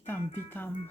Witam, witam.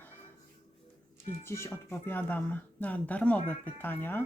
I dziś odpowiadam na darmowe pytania.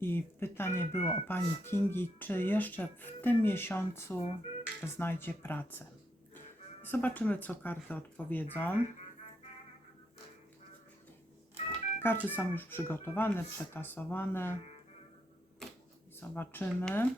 I pytanie było o pani Kingi, czy jeszcze w tym miesiącu znajdzie pracę. Zobaczymy, co karty odpowiedzą. Karty są już przygotowane, przetasowane. Zobaczymy.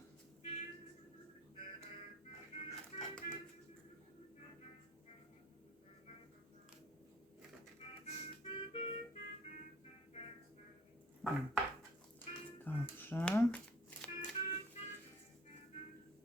Dobrze.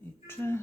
I czy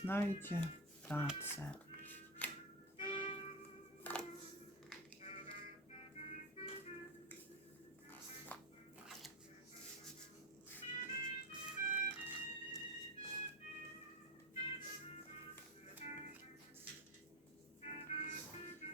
znajdzie pracę?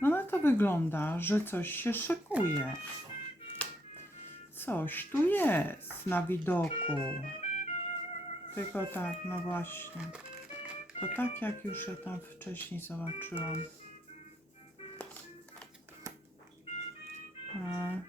No na to wygląda, że coś się szykuje. Coś tu jest na widoku. Tylko tak, no właśnie. To tak jak już ja tam wcześniej zobaczyłam. E,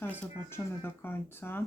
Teraz zobaczymy do końca.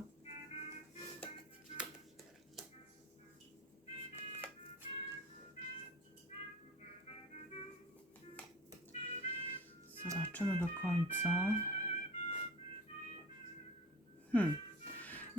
Zobaczymy do końca.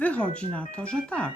Wychodzi na to, że tak.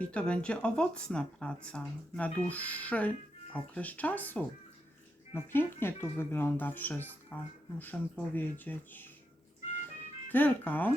I to będzie owocna praca na dłuższy okres czasu. No pięknie tu wygląda wszystko, muszę powiedzieć. Tylko,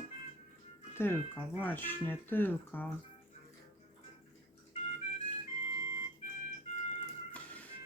tylko, właśnie, tylko.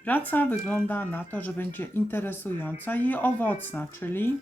Praca wygląda na to, że będzie interesująca i owocna, czyli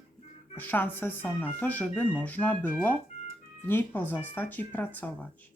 szanse są na to, żeby można było w niej pozostać i pracować.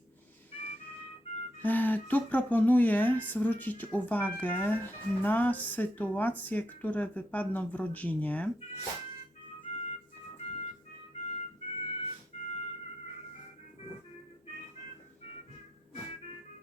E, Tu proponuję zwrócić uwagę na sytuacje, które wypadną w rodzinie.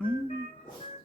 Mm,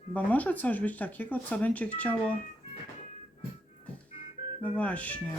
Bo może coś być takiego, co będzie chciało. No właśnie.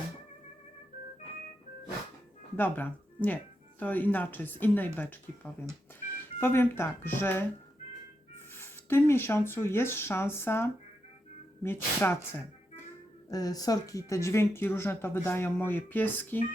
Dobra, nie, to inaczej, z innej beczki powiem. Powiem tak, że w tym miesiącu jest szansa mieć pracę. Y, Sorki, te dźwięki różne to wydają moje pieski.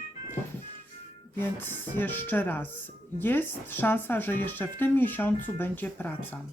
Więc jeszcze raz, jest szansa, że jeszcze w tym miesiącu będzie praca.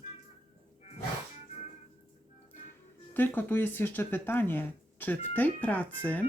Tylko tu jest jeszcze pytanie, czy w tej pracy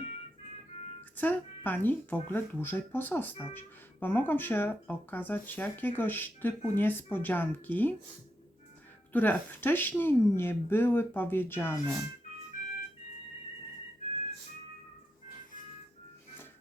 chce Pani w ogóle dłużej pozostać? Bo mogą się okazać jakiegoś typu niespodzianki, które wcześniej nie były powiedziane.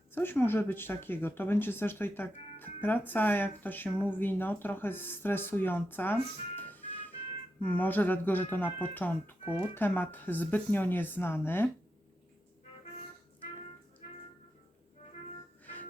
Coś może być takiego. To będzie zresztą i tak praca, jak to się mówi, no trochę stresująca. Może dlatego, że to na początku. Temat zbytnio nieznany.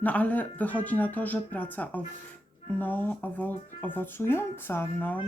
No ale wychodzi na to, że praca ow, no, owo, owocująca. No,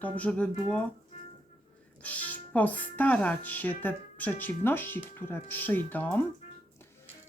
dobrze by było postarać się te przeciwności, które przyjdą.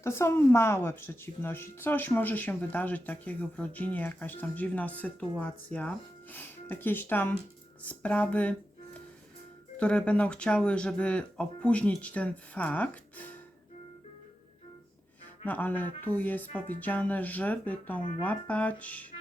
To są małe przeciwności. Coś może się wydarzyć takiego w rodzinie, jakaś tam dziwna sytuacja, jakieś tam sprawy, które będą chciały, żeby opóźnić ten fakt. No ale tu jest powiedziane, żeby tą łapać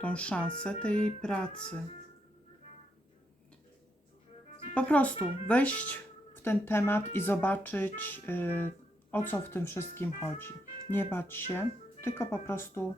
tą szansę tej pracy. Po prostu wejść w ten temat i zobaczyć, y, o co w tym wszystkim chodzi. Nie bać się, tylko po prostu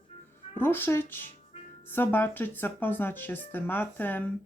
ruszyć, zobaczyć, zapoznać się z tematem.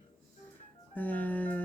Yy,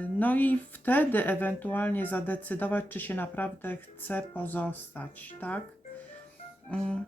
No i wtedy ewentualnie zadecydować, czy się naprawdę chce pozostać, tak? Mm.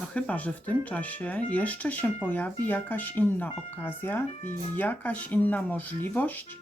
No chyba, że w tym czasie jeszcze się pojawi jakaś inna okazja i jakaś inna możliwość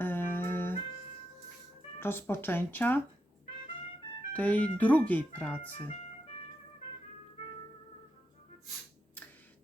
yy, rozpoczęcia tej drugiej pracy.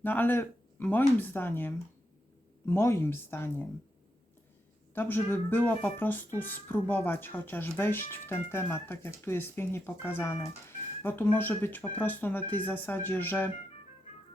No ale moim zdaniem, moim zdaniem, dobrze by było po prostu spróbować chociaż wejść w ten temat, tak jak tu jest pięknie pokazane. Bo tu może być po prostu na tej zasadzie, że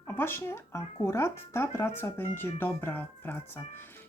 a właśnie akurat ta praca będzie dobra praca.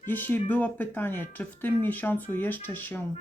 Jeśli było pytanie, czy w tym miesiącu jeszcze się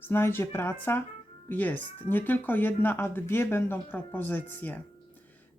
znajdzie praca, jest. Nie tylko jedna, a dwie będą propozycje.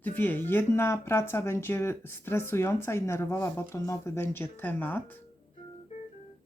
Dwie. Jedna praca będzie stresująca i nerwowa, bo to nowy będzie temat.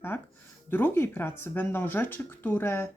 Tak? Drugiej pracy będą rzeczy, które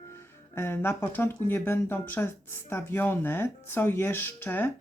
e, na początku nie będą przedstawione, co jeszcze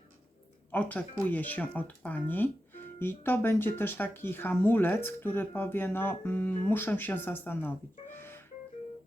oczekuje się od Pani. I to będzie też taki hamulec, który powie, no mm, muszę się zastanowić.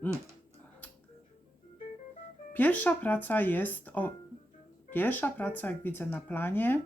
Mm. Pierwsza praca jest o, pierwsza praca, jak widzę na planie,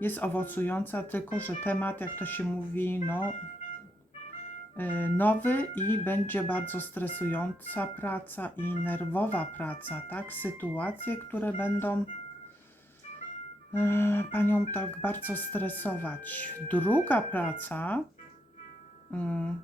jest owocująca, tylko że temat, jak to się mówi, no y, nowy i będzie bardzo stresująca praca i nerwowa praca, tak? Sytuacje, które będą e, panią tak bardzo stresować. Druga praca, mm,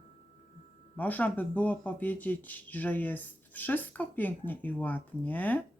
można by było powiedzieć, że jest wszystko pięknie i ładnie,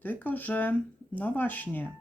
tylko że, no właśnie,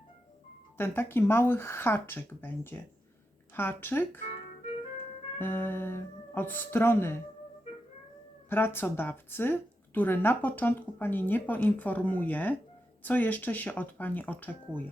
ten taki mały haczyk będzie. Haczyk yy, od strony pracodawcy, który na początku pani nie poinformuje, co jeszcze się od pani oczekuje.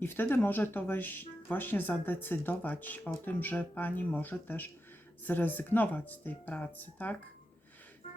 I wtedy może to weź właśnie zadecydować o tym, że pani może też zrezygnować z tej pracy, tak?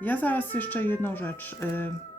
Ja zaraz jeszcze jedną rzecz y,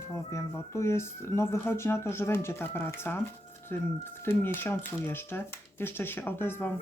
powiem, bo tu jest, no wychodzi na to, że będzie ta praca w tym, w tym miesiącu jeszcze. Jeszcze się odezwą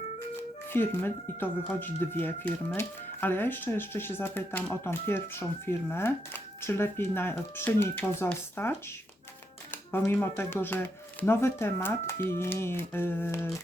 firmy i to wychodzi dwie firmy, ale ja jeszcze, jeszcze się zapytam o tą pierwszą firmę, czy lepiej na, przy niej pozostać, pomimo tego, że nowy temat i yy,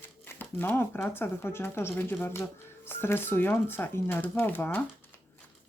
no, praca wychodzi na to, że będzie bardzo stresująca i nerwowa.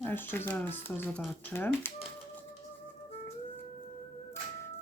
Ja jeszcze zaraz to zobaczę.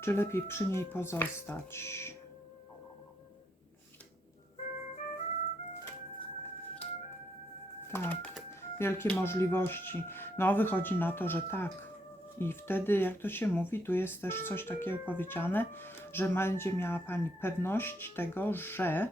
Czy lepiej przy niej pozostać? Tak, wielkie możliwości. No, wychodzi na to, że tak. I wtedy, jak to się mówi, tu jest też coś takiego powiedziane, że będzie miała Pani pewność tego, że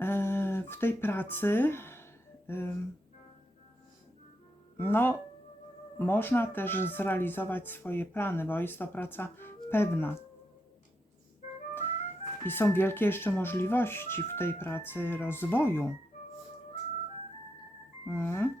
e, w tej pracy no, można też zrealizować swoje plany, bo jest to praca pewna. I są wielkie jeszcze możliwości w tej pracy rozwoju. Mm.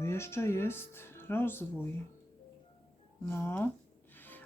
Jeszcze jest rozwój. No.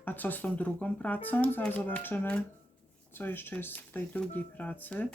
A co z tą drugą pracą? Zaraz zobaczymy, co jeszcze jest w tej drugiej pracy.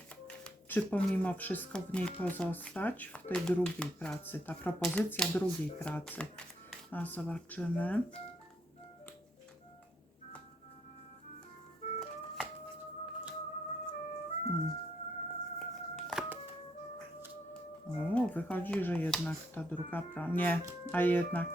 Czy pomimo wszystko w niej pozostać? W tej drugiej pracy. Ta propozycja drugiej pracy. A zobaczymy. Mm. O, wychodzi, że jednak ta druga praca. Nie, a jednak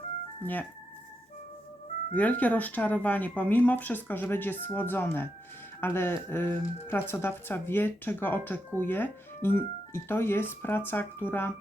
nie. Wielkie rozczarowanie, pomimo wszystko, że będzie słodzone, ale y, pracodawca wie, czego oczekuje, i, i to jest praca, która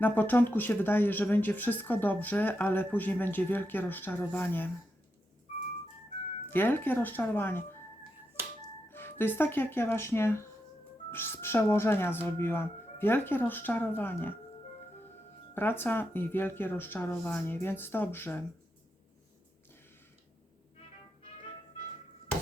na początku się wydaje, że będzie wszystko dobrze, ale później będzie wielkie rozczarowanie. Wielkie rozczarowanie. To jest tak, jak ja właśnie z przełożenia zrobiłam. Wielkie rozczarowanie. Praca i wielkie rozczarowanie, więc dobrze.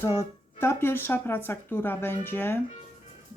To ta pierwsza praca, która będzie,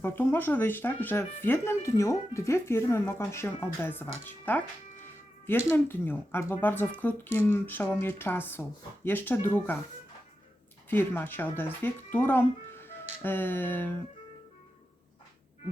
bo tu może być tak, że w jednym dniu dwie firmy mogą się odezwać, tak? W jednym dniu albo bardzo w krótkim przełomie czasu. Jeszcze druga firma się odezwie, którą yy,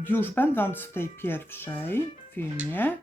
już będąc w tej pierwszej firmie,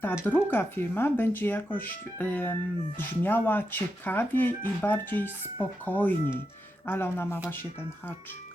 ta druga firma będzie jakoś em, brzmiała ciekawiej i bardziej spokojniej, ale ona ma właśnie ten haczyk.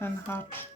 Ten haczyk.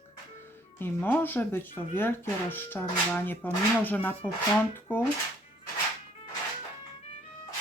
I może być to wielkie rozczarowanie, pomimo że na początku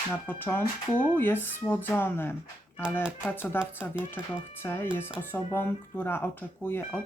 na początku jest słodzone. ale pracodawca wie, czego chce, jest osobą, która oczekuje od,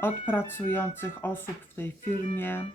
od pracujących osób w tej firmie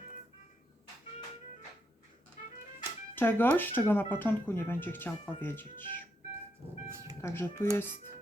czegoś, czego na początku nie będzie chciał powiedzieć. Także tu jest.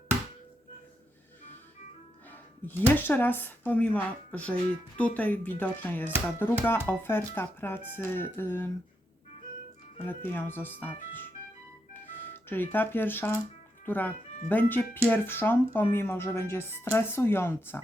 Jeszcze raz, pomimo, że tutaj widoczna jest ta druga oferta pracy, lepiej ją zostawić. Czyli ta pierwsza, która będzie pierwszą, pomimo, że będzie stresująca.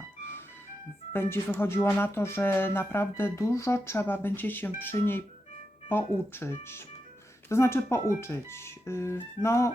Będzie wychodziło na to, że naprawdę dużo trzeba będzie się przy niej pouczyć. To znaczy pouczyć, y, no,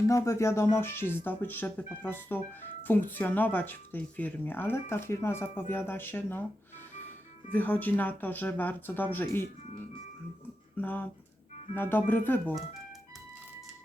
y, nowe wiadomości zdobyć, żeby po prostu funkcjonować w tej firmie, ale ta firma zapowiada się, no, wychodzi na to, że bardzo dobrze i no, na dobry wybór.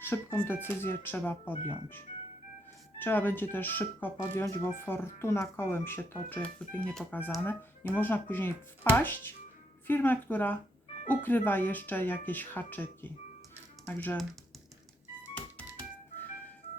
Szybką decyzję trzeba podjąć. Trzeba będzie też szybko podjąć, bo fortuna kołem się toczy, jak tu pięknie pokazane, i można później wpaść w firmę, która ukrywa jeszcze jakieś haczyki. Także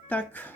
tak.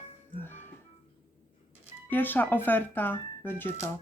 Pierwsza oferta będzie to,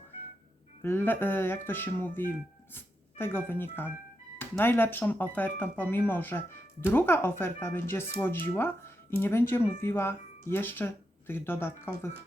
e, jak to się mówi, z tego wynika najlepszą ofertą, pomimo że druga oferta będzie słodziła i nie będzie mówiła jeszcze tych dodatkowych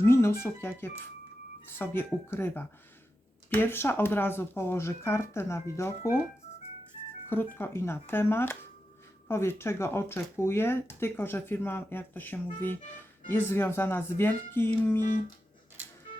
minusów, jakie w sobie ukrywa. Pierwsza od razu położy kartę na widoku, krótko i na temat, powie czego oczekuje, tylko że firma, jak to się mówi, jest związana z wielkimi,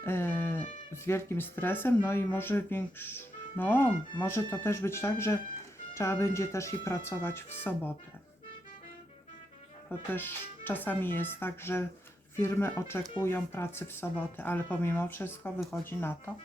yy, z wielkim stresem, no i może większy, no może to też być tak, że trzeba będzie też i pracować w sobotę. To też czasami jest tak, że firmy oczekują pracy w sobotę, ale pomimo wszystko wychodzi na to,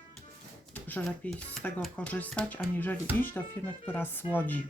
że lepiej z tego korzystać, aniżeli iść do firmy, która słodzi,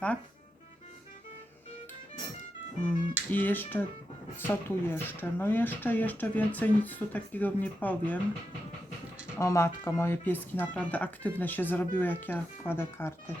tak? Mm, I jeszcze, co tu jeszcze? No jeszcze, jeszcze więcej nic tu takiego nie powiem. O matko, moje pieski naprawdę aktywne się zrobiły, jak ja kładę karty.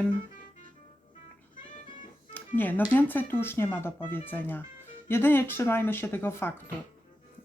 Ym, nie, no więcej tu już nie ma do powiedzenia. Jedynie trzymajmy się tego faktu.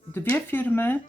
Dwie firmy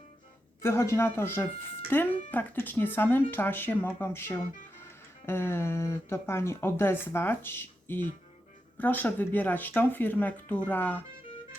wychodzi na to, że w tym praktycznie samym czasie mogą się yy, do Pani odezwać i proszę wybierać tą firmę, która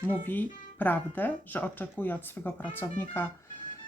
mówi prawdę, że oczekuje od swego pracownika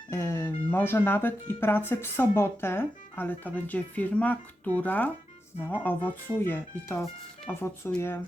yy, może nawet i pracy w sobotę, ale to będzie firma, która no, owocuje i to owocuje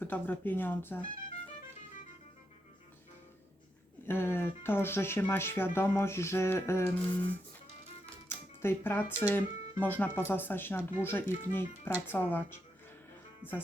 w dobre pieniądze. Yy, To, że się ma świadomość, że w tej pracy można pozostać na dłużej i w niej pracować.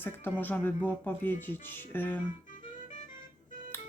Jak to można by było powiedzieć, ym,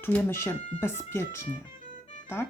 czujemy się bezpiecznie, tak?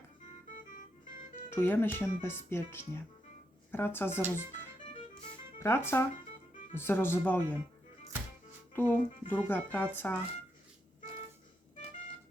Czujemy się bezpiecznie. Praca z, roz... praca z rozwojem. Tu druga praca.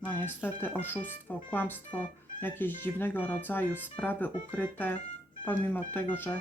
No niestety oszustwo, kłamstwo, jakieś dziwnego rodzaju sprawy ukryte, pomimo tego, że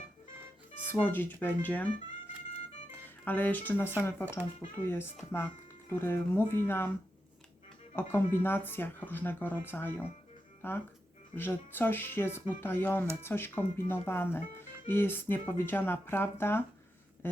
słodzić będzie. Ale jeszcze na samym początku tu jest mak, który mówi nam o kombinacjach różnego rodzaju, tak? Że coś jest utajone, coś kombinowane i jest niepowiedziana prawda yy,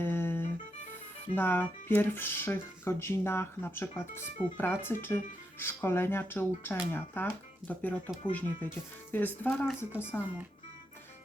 na pierwszych godzinach na przykład współpracy, czy szkolenia, czy uczenia, tak? Dopiero to później wyjdzie. To jest dwa razy to samo.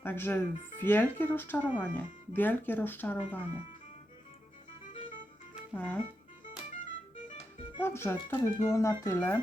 Także wielkie rozczarowanie, wielkie rozczarowanie. No. Dobrze, to by było na tyle.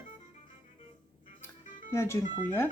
Ja dziękuję.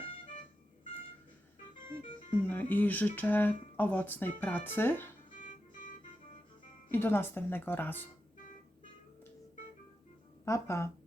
No i życzę owocnej pracy. I do następnego razu. Pa, pa.